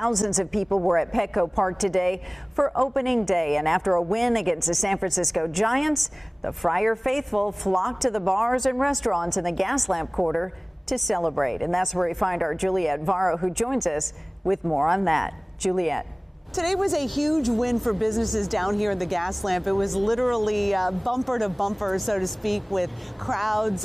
Thousands of people were at Petco Park today for opening day. And after a win against the San Francisco Giants, the Friar faithful flocked to the bars and restaurants in the Gaslamp Quarter to celebrate. And that's where we find our Juliette Vara, who joins us with more on that. Juliette. Today was a huge win for businesses down here in the Gaslamp. It was literally uh, bumper to bumper, so to speak, with crowds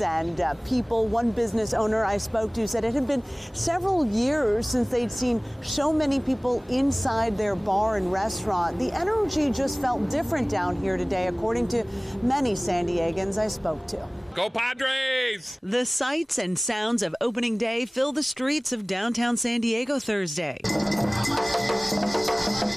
and uh, people. One business owner I spoke to said it had been several years since they'd seen so many people inside their bar and restaurant. The energy just felt different down here today, according to many San Diegans I spoke to. Go Padres! The sights and sounds of opening day fill the streets of downtown San Diego Thursday.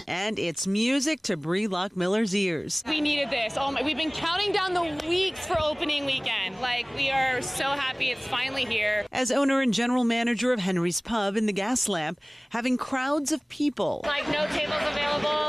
And it's music to Brie Lockmiller's ears. We needed this. Oh my, we've been counting down the weeks for opening weekend. Like, we are so happy it's finally here. As owner and general manager of Henry's Pub in the Gaslamp, having crowds of people. Like, no tables available,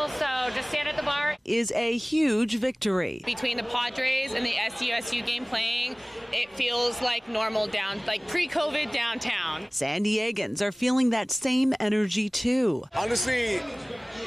Is a huge victory. Between the Padres and the SDSU game playing, it feels like normal down, like pre COVID downtown. San Diegans are feeling that same energy too. Honestly,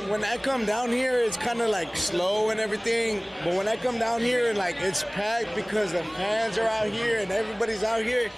when I come down here, it's kind of like slow and everything. But when I come down here, and like it's packed because the fans are out here and everybody's out here.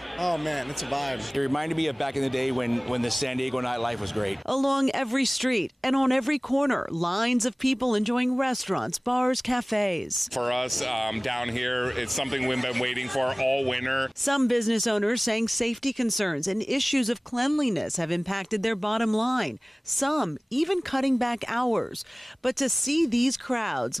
Oh man, it's a vibe. It reminded me of back in the day when, when the San Diego nightlife was great. Along every street and on every corner, lines of people enjoying restaurants, bars, cafes. For us um, down here, it's something we've been waiting for all winter. Some business owners saying safety concerns and issues of cleanliness have impacted their bottom line. Some even cutting back hours. But to see these crowds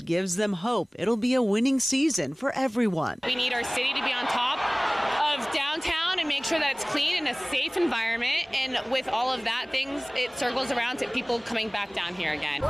gives them hope it'll be a winning season for everyone. We need our city to be on top of downtown make sure that it's clean and a safe environment. And with all of that things, it circles around to people coming back down here again.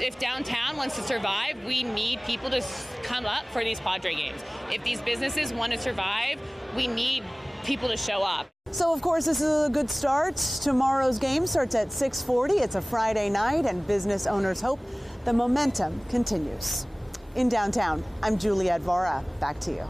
If downtown wants to survive, we need people to come up for these Padre games. If these businesses want to survive, we need people to show up. So, of course, this is a good start. Tomorrow's game starts at 6:40. It's a Friday night, and business owners hope the momentum continues. In downtown, I'm Juliette Vara. Back to you.